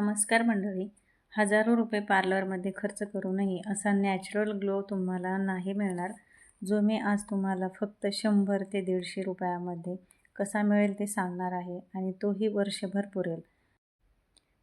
नमस्कार मंडळी. हजारो रुपये पार्लरमध्ये खर्च करूनही असा नॅचरल ग्लो तुम्हाला नाही मिळणार जो मी आज तुम्हाला फक्त शंभर ते दीडशे रुपयामध्ये कसा मिळेल ते सांगणार आहे आणि तोही वर्षभर पुरेल.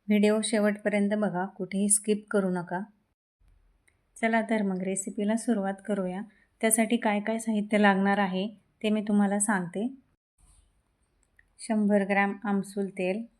व्हिडिओ शेवटपर्यंत बघा कुठेही स्किप करू नका. चला तर मग रेसिपीला सुरुवात करूया. त्यासाठी काय काय साहित्य लागणार आहे ते मी तुम्हाला सांगते. शंभर ग्रॅम आमसूल तेल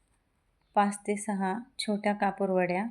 पाच ते सहा छोट्या कापूरवड्या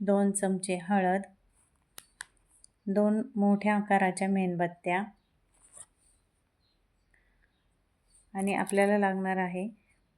दोन चमचे हळद दोन मोठ्या आकाराच्या मेणबत्त्या आणि आपल्याला लागणार आहे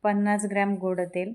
पन्नास ग्रॅम गोड तेल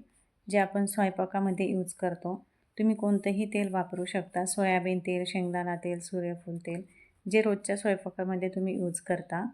जे आपण स्वयंपाकामध्ये यूज करतो. तुम्ही कोणतंही तेल वापरू शकता. सोयाबीन तेल शेंगदाणा तेल सूर्यफूल तेल जे रोजच्या स्वयंपाकामध्ये तुम्ही यूज करता.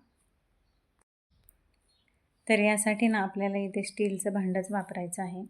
तर यासाठी ना आपल्याला इथे स्टीलचं भांडंच वापरायचं आहे.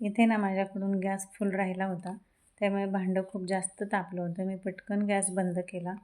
इथे ना माझ्याकडून गॅस फुल राहिला होता. त्यामुळे भांडं खूप जास्त तापलं होतं. मी पटकन गॅस बंद केला.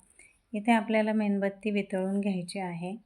इथे आपल्याला मेणबत्ती वितळून घ्यायची आहे.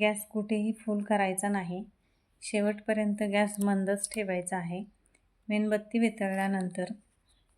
गॅस कुठेही फुल करायचा नाही. शेवटपर्यंत गॅस मंदच ठेवायचा आहे. मेणबत्ती वितळल्यानंतर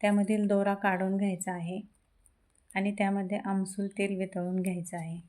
त्यामधील दोरा काढून घ्यायचा आहे आणि त्यामध्ये आमसूल तेल वितळून घ्यायचं आहे.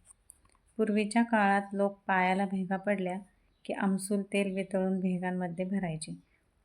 पूर्वीच्या काळात लोक पायाला भेगा पडल्या. की आमसूल तेल वितळून भेगांमध्ये भरायचे.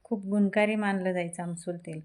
खूप गुणकारी मानलं जायचं आमसूल तेल.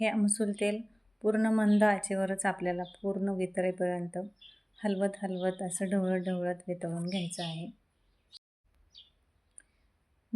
हे आमसूल तेल पूर्ण मंद आचेवरच आपल्याला पूर्ण वितळेपर्यंत हलवत हलवत असं ढवळत ढवळत वितळून घ्यायचं आहे.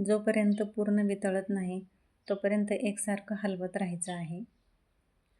जोपर्यंत पूर्ण वितळत नाही तोपर्यंत एकसारखं हलवत राहायचं आहे.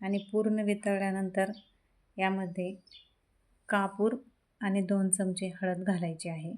आणि पूर्ण वितळल्यानंतर यामध्ये कापूर आणि दोन चमचे हळद घालायची आहे.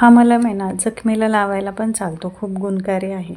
हा मला मेना जखमेला लावायला पण चालतो. खूप गुणकारी आहे.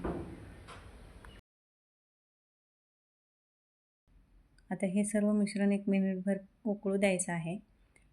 आता हे सर्व मिश्रण एक मिनिटभर उकळू द्यायचं आहे.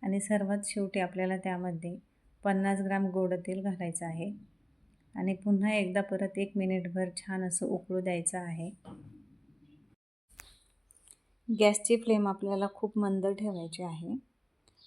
आणि सर्वात शेवटी आपल्याला त्यामध्ये पन्नास ग्राम गोड तेल घालायचं आहे. आणि पुन्हा एकदा परत एक मिनिटभर छान असं उकळू द्यायचं आहे. गॅसची फ्लेम आपल्याला खूप मंद ठेवायची आहे.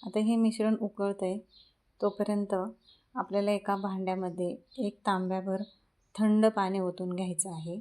आता हे मिश्रण उकळतं आहे तोपर्यंत आपल्याला एका भांड्यामध्ये एक तांब्याभर थंड पाणी ओतून घ्यायचं आहे.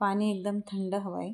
पाणी एकदम थंड हवं आहे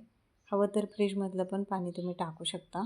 हवं तर फ्रीजमधलं पण पाणी तुम्ही टाकू शकता.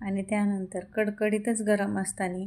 आणि त्यानंतर कडकडीतच गरम असताना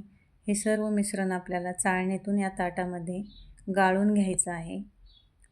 हे सर्व मिश्रण आपल्याला चाळणीतून या ताटामध्ये गाळून घ्यायचं आहे.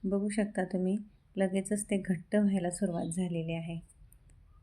बघू शकता तुम्ही लगेचच ते घट्ट व्हायला सुरुवात झालेली आहे.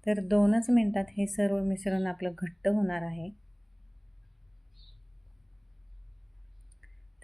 तर दोनच मिनटात हे सर्व मिश्रण आपलं घट्ट होणार आहे.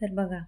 तर बघा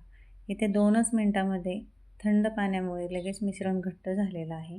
इथे दोनच मिनटामध्ये थंड पाण्यामुळे लगेच मिश्रण घट्ट झालेलं आहे.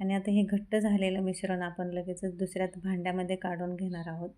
आणि आता हे घट्ट झालेलं मिश्रण आपण लगेचच दुसऱ्यात भांड्यामध्ये काढून घेणार आहोत.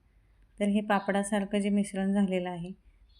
तर हे पापडासारखं जे मिश्रण झालेलं आहे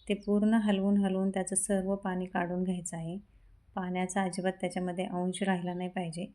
ते पूर्ण हलवून हलवून त्याचं सर्व पाणी काढून घ्यायचं आहे. पाण्याचा अजिबात त्याच्यामध्ये अंश राहिला नाही पाहिजे.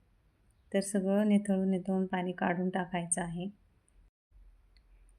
तर सगळं निथळून निथळून पाणी काढून टाकायचं आहे.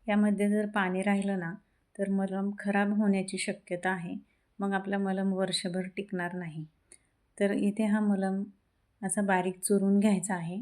यामध्ये जर पाणी राहिलं ना तर मलम खराब होण्याची शक्यता आहे. मग आपला मलम वर्षभर टिकणार नाही. तर इथे हा मलम असा बारीक चुरून घ्यायचा आहे.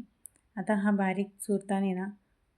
आता हा बारीक चुरताना ना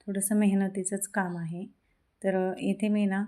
थोडंसं मेहनतीचंच काम आहे. तर इथे मी ना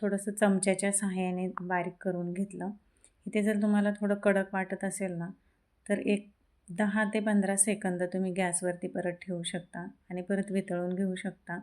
थोडंसं चमच्याच्या सहाय्याने बारीक करून घेतलं. इथे जर तुम्हाला थोडं कडक वाटत असेल ना तर एक दहा ते पंधरा सेकंद तुम्ही गॅसवरती परत ठेवू शकता आणि परत वितळून घेऊ शकता.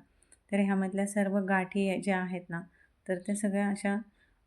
तर ह्यामधल्या सर्व गाठी ज्या आहेत ना तर त्या सगळ्या अशा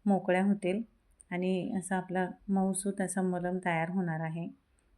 मोकळ्या होतील. आणि असा आपला मऊसूत असा मलम तयार होणार आहे.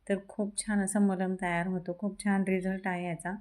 तर खूप छान असा मलम तयार होतो. खूप छान रिझल्ट आहे याचा.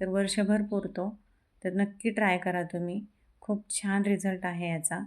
तर वर्षभर पुरतो. तर नक्की ट्राय करा तुम्ही. खूप छान रिझल्ट आहे याचा.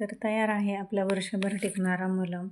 तर तयार आहे आपला वर्षभर टिकणारा मलम.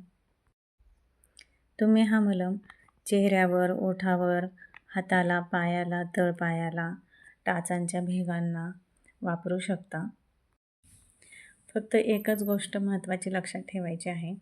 तुम्ही हा मलम चेहऱ्यावर ओठावर हाताला पायाला तळपायाला टाचांच्या भेगांना वापरू शकता. फक्त एकच गोष्ट महत्त्वाची लक्षात ठेवायची आहे.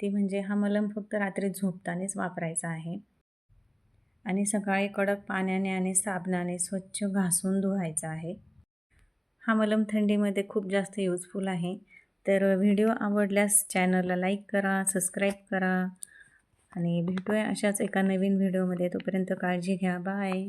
ती म्हणजे हा मलम फक्त रात्री झोपतानाच वापरायचा आहे. आणि सकाळी कडक पाण्याने आणि साबणाने स्वच्छ घासून धुवायचा आहे. हा मलम थंडीमध्ये खूप जास्त यूजफुल आहे. तर व्हिडिओ आवडल्यास चॅनलला लाईक करा सबस्क्राईब करा. आणि भेटूया अशाच एका नवीन व्हिडिओमध्ये. तोपर्यंत काळजी घ्या. बाय.